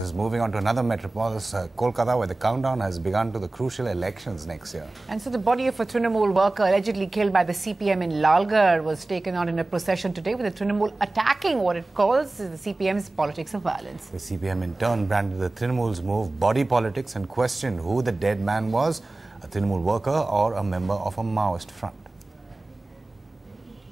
This is moving on to another metropolis, uh, Kolkata, where the countdown has begun to the crucial elections next year. And so the body of a Trinamool worker allegedly killed by the CPM in Lalgarh was taken out in a procession today with the Trinamool attacking what it calls the CPM's politics of violence. The CPM in turn branded the Trinamool's move body politics and questioned who the dead man was, a Trinamool worker or a member of a Maoist front.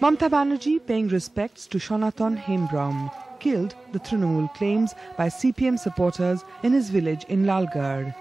Mamata Banerjee paying respects to Sanatan Hembrom killed, the Trinamool claims, by CPM supporters in his village in Lalgarh.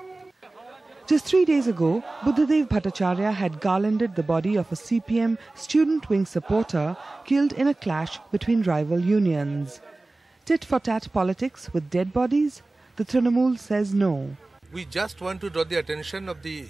Just three days ago, Buddhadev Bhattacharya had garlanded the body of a CPM student wing supporter killed in a clash between rival unions. Tit for tat politics with dead bodies? The Trinamool says no. We just want to draw the attention of the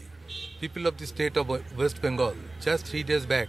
people of the state of West Bengal. Just three days back,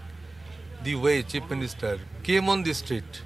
the way Chief Minister came on the street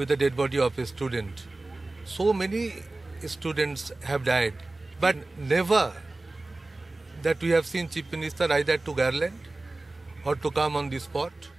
with the dead body of a student. So many students have died, but never that we have seen Chief Minister either to Garland or to come on the spot.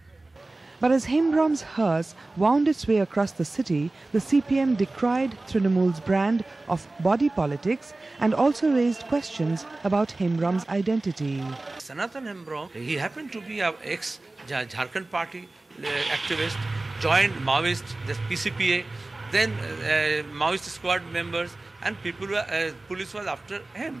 But as Hembrom's hearse wound its way across the city, the CPM decried Trinamool's brand of body politics and also raised questions about Hembrom's identity. Sanatan Hembrom, he happened to be an ex-Jharkhand party uh, activist, joined Maoist, the PCPA, then uh, Maoist squad members and people were, uh, police was after him.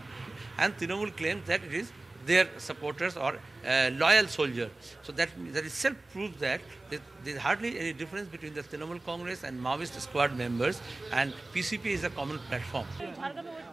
And Trinamool claims that it is their supporters or uh, loyal soldiers. So that, that itself proves that there is hardly any difference between the Trinamool Congress and Maoist squad members and PCP is a common platform.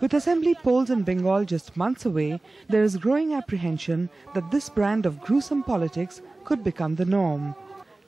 With assembly polls in Bengal just months away, there is growing apprehension that this brand of gruesome politics could become the norm.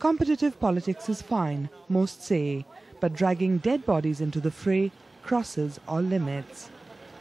Competitive politics is fine, most say, but dragging dead bodies into the fray crosses all limits.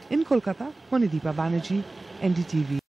In Kolkata, Monideepa Banerjee, NDTV.